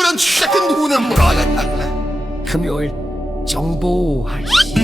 알려주는 책은 누구는 뭐야 금요일 정보 할시.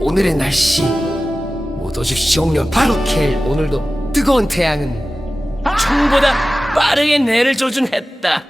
오늘의 날씨. 모도집 시홍련 바로 켈 오늘도 뜨거운 태양은 총보다 빠르게 내를 조준했다.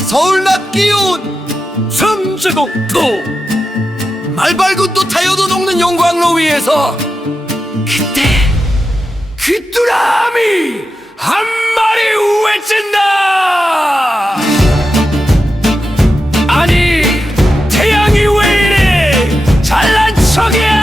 서울 낮 기온 삼주곡도. 말발굽도 타요도 녹는 용광로 위에서 그때 귀뚜라미 한 마리 외친다! 아니 태양이 왜 이래? 잘난 척이야!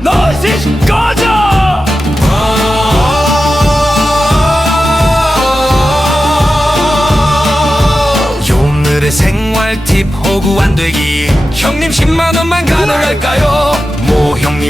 너시 꺼져! 오늘의 생활 팁 호구 안 되기. 형님 10만 원만 가능할까요?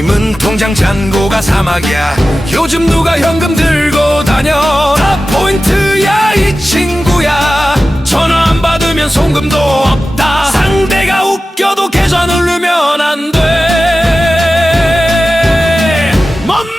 모 형님은 통장 잔고가 사막이야. 요즘 누가 현금 들고 다녀? 다 포인트야 이 친구야. 전화 안 받으면 송금도 없다. 상대가 웃겨도 계좌 누르면 안돼뭔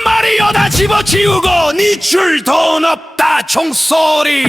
말이여? 다 집어치우고 니줄 돈 없다 총소리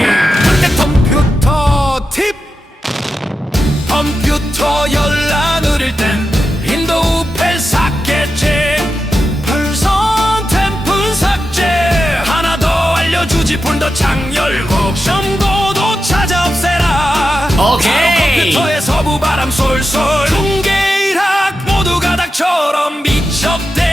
서부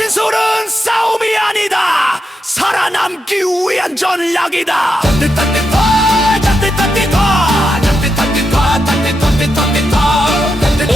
신술은 싸움이 아니다. 살아남기 위한 전략이다.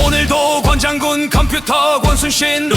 오늘도 권장군 컴퓨터 권순신 은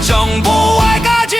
정보알까지.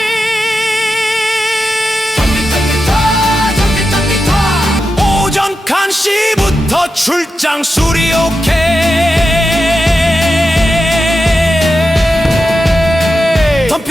오전 간시부터 출장 수리 오케이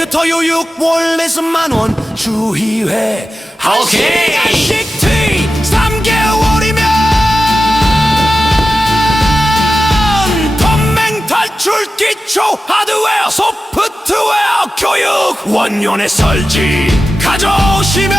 컴퓨터 요육 월에서 만원 주의회. 오케이. 한시간씩 트윗 3개월이면 덤맹 탈출 기초 하드웨어 소프트웨어 교육. 원년의 설지 가져오시면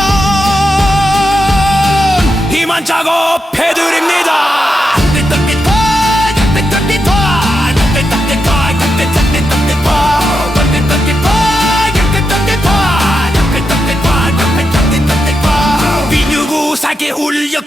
이만 작업해드립니다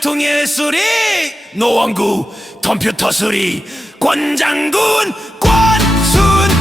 전통의 수리 노원구 컴퓨터 수리 권장군 권순.